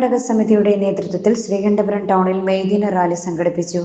കർണാടക സമിതിയുടെ നേതൃത്വത്തിൽ ശ്രീകണ്ഠപുരം ടൗണിൽ മെയ്ദിന റാലി സംഘടിപ്പിച്ചു.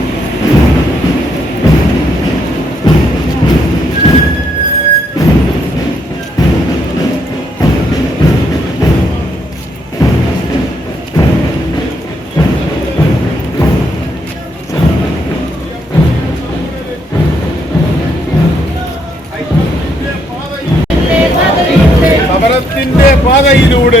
സമരത്തിന്റെ പാതയിലൂടെ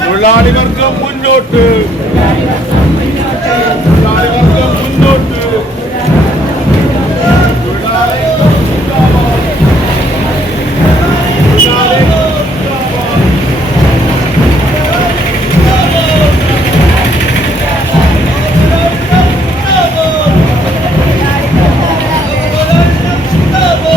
തൊഴിലാളികൾക്ക് മുന്നോട്ട്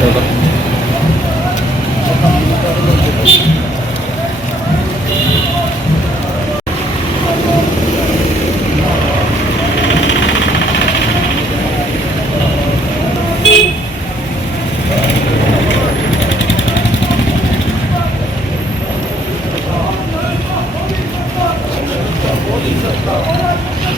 Được rồi.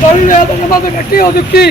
തൊഴിലേതനമത് കെട്ടിയൊതുക്കി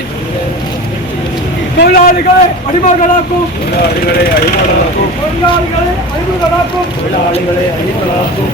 തൊഴിലാളികളെ അടിമകളാക്കും തൊഴിലാളികളെ അഴിമകളാക്കും തൊഴിലാളികളെ അടിമകളാക്കും തൊഴിലാളികളെ അഴിമകളാക്കും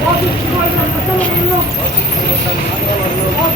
아,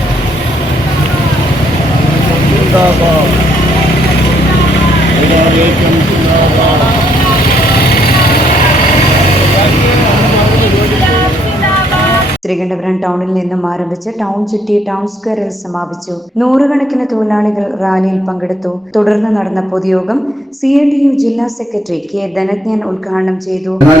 ശ്രീകണ്ഠപുരം ടൗണിൽ നിന്നും ആരംഭിച്ച് ടൗൺ ചുറ്റി ടൗൺ സ്ക്വയറിൽ സമാപിച്ചു. നൂറുകണക്കിന് തൊഴിലാളികൾ റാലിയിൽ പങ്കെടുത്തു. തുടർന്ന് നടന്ന പൊതുയോഗം സി ഐ ടി യു ജില്ലാ സെക്രട്ടറി കെ ധനജ്ഞൻ ഉദ്ഘാടനം ചെയ്തു. എന്നാൽ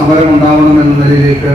സമരം ഉണ്ടാവണമെന്ന നിലയിലേക്ക്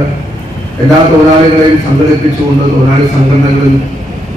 എല്ലാ തൊഴിലാളികളെയും സംഘടിപ്പിച്ചുകൊണ്ട് തൊഴിലാളി സംഘടനകളിൽ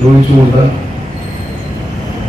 യോജിച്ചുകൊണ്ട്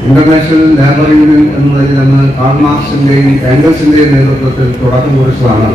ഇന്റർനാഷണൽ ലേബർ യൂണിയൻ എന്നതിൽ നിന്ന് കാൾ മാർക്സിന്റെയും ഏംഗൽസിന്റെയും നേതൃത്വത്തിൽ തുടക്കം കുറിച്ചതാണ്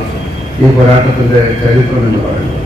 ഈ പോരാട്ടത്തിന്റെ ചരിത്രം എന്ന് പറയുന്നത്.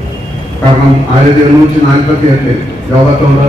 കാരണം ആയിരത്തി എണ്ണൂറ്റി നാൽപ്പത്തി എട്ടിൽ ലോകത്തോട്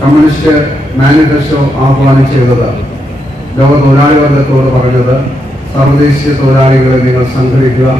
കമ്മ്യൂണിസ്റ്റ് മാനിഫെസ്റ്റോ ആഹ്വാനം ചെയ്തത് ലോക തൊഴിലാളി വർഗത്തോട് പറഞ്ഞത് സർവദേശീയ തൊഴിലാളികളെ നിങ്ങൾ സംഘടിക്കുക.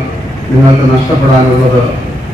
നിങ്ങൾക്ക് നഷ്ടപ്പെടാനുള്ളത്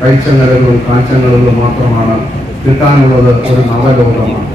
കൈച്ചങ്ങലകളും കാഞ്ചങ്ങലകളും മാത്രമാണ്. കിട്ടാനുള്ളത് ഒരു നവലോകമാണ്.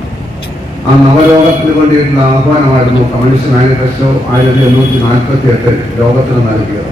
ആ നവലോകത്തിന് വേണ്ടിയിട്ടുള്ള ആഹ്വാനമായിരുന്നു കമ്മ്യൂണിസ്റ്റ് മാനിഫെസ്റ്റോ ആയിരത്തി എണ്ണൂറ്റി നാൽപ്പത്തി എട്ടിൽ ലോകത്തിന് നൽകിയത്.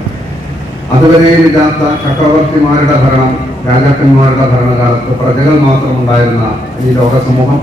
അതുവരെയും ഇല്ലാത്ത ചക്രവർത്തിമാരുടെ ഭരണം രാജാക്കന്മാരുടെ ഭരണകാലത്ത് പ്രജകൾ മാത്രമുണ്ടായിരുന്ന ഈ ലോകസമൂഹം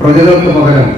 പ്രജകൾക്ക് പകരം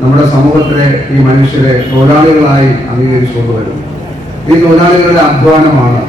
നമ്മുടെ സമൂഹത്തിലെ ഈ മനുഷ്യരെ തൊഴിലാളികളായി അംഗീകരിച്ചുകൊണ്ടുവരുന്നു ഈ തൊഴിലാളികളുടെ അധ്വാനമാണ്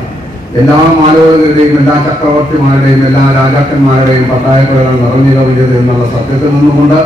എല്ലാ മാലോകരുടെയും എല്ലാ ചക്രവർത്തിമാരുടെയും എല്ലാ രാജാക്കന്മാരുടെയും പട്ടായക്കുഴകൾ നിറഞ്ഞു കവിഞ്ഞത് എന്നുള്ള സത്യത്തിൽ നിന്നുകൊണ്ട്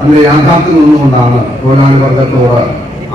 അതിന്റെ യാഥാർത്ഥ്യം നിന്നുകൊണ്ടാണ് തൊഴിലാളി വർഗത്തോട്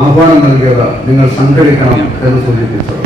ആഹ്വാനം നൽകിയത് നിങ്ങൾ സംഘടിക്കണം എന്ന് സൂചിപ്പിച്ചത്.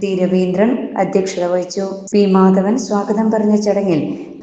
ടി രവീന്ദ്രൻ അധ്യക്ഷത വഹിച്ചു. പി മാധവൻ സ്വാഗതം പറഞ്ഞ ചടങ്ങിൽ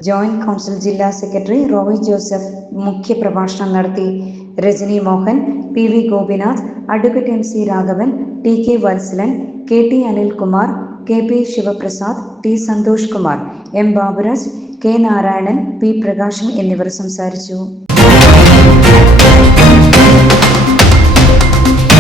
ജോയിന്റ് കൗൺസിൽ ജില്ലാ സെക്രട്ടറി റോയ് ജോസഫ് മുഖ്യ പ്രഭാഷണം നടത്തി. Rajani Mohan P V Gopinath advocate M C Raghavan T K Valsalan K T Anilkumar K P Sivaprasad T Santhosh Kumar M Baburaj K Narayanan P Prakashan എന്നിവർ സംസാരിച്ചു. Thank you.